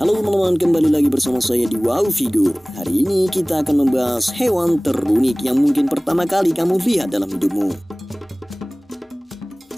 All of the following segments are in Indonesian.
Halo teman-teman, kembali lagi bersama saya di Wow Figur. Hari ini kita akan membahas hewan terunik yang mungkin pertama kali kamu lihat dalam hidupmu.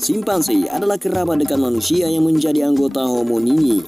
Simpanse adalah kerabat dekat manusia yang menjadi anggota homonini.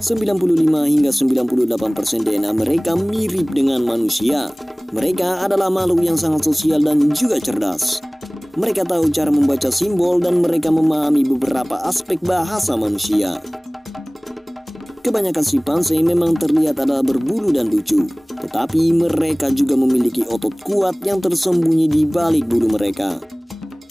95 hingga 98% DNA mereka mirip dengan manusia. Mereka adalah makhluk yang sangat sosial dan juga cerdas. Mereka tahu cara membaca simbol dan mereka memahami beberapa aspek bahasa manusia. Kebanyakan simpanse memang terlihat adalah berbulu dan lucu, tetapi mereka juga memiliki otot kuat yang tersembunyi di balik bulu mereka.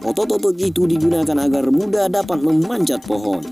Otot-otot itu digunakan agar mudah dapat memanjat pohon.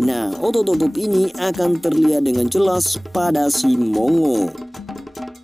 Nah, otot-otot ini akan terlihat dengan jelas pada si Mongo.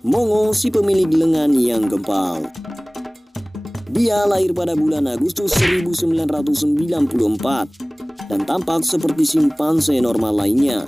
Mongo si pemilik lengan yang gempal. Dia lahir pada bulan Agustus 1994 dan tampak seperti simpanse normal lainnya.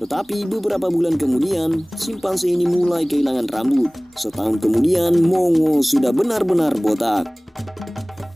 Tetapi beberapa bulan kemudian, simpanse ini mulai kehilangan rambut. Setahun kemudian, Mongo sudah benar-benar botak.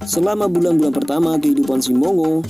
Selama bulan-bulan pertama kehidupan si Mongo,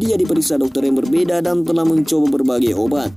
dia diperiksa dokter yang berbeda dan telah mencoba berbagai obat,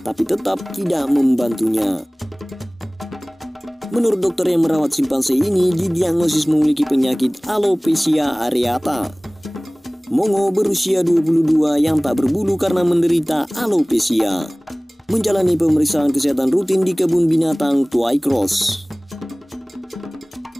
tapi tetap tidak membantunya. Menurut dokter yang merawat simpanse ini, didiagnosis memiliki penyakit alopecia areata Mongo berusia 22 yang tak berbulu karena menderita alopecia. Menjalani pemeriksaan kesehatan rutin di kebun binatang Twycross.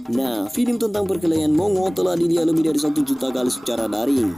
Nah, film tentang perkelahian Mongo telah dilihat lebih dari satu juta kali secara daring.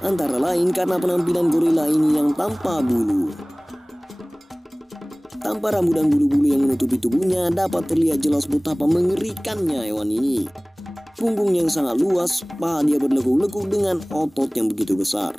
Antara lain karena penampilan gorila ini yang tanpa bulu. Tanpa rambut dan bulu-bulu yang menutupi tubuhnya dapat terlihat jelas betapa mengerikannya hewan ini punggung yang sangat luas, paha dia berlekuk-lekuk dengan otot yang begitu besar.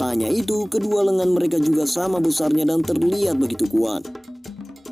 Tanya itu, kedua lengan mereka juga sama besarnya dan terlihat begitu kuat.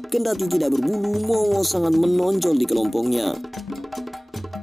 Kendati tidak berbulu, Mongo sangat menonjol di kelompoknya.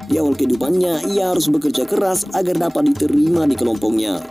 Di awal kehidupannya, ia harus bekerja keras agar dapat diterima di kelompoknya.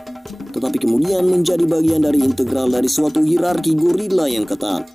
Tetapi kemudian menjadi bagian dari integral dari suatu hierarki gorila yang ketat.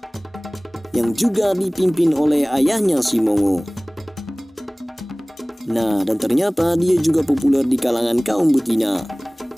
Yang juga dipimpin oleh ayahnya si Mongo. Nah, dan ternyata dia juga populer di kalangan kaum betina,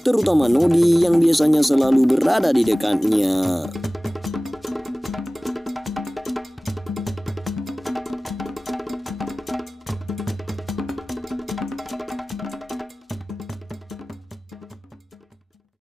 terutama Nodi yang biasanya selalu berada di dekatnya.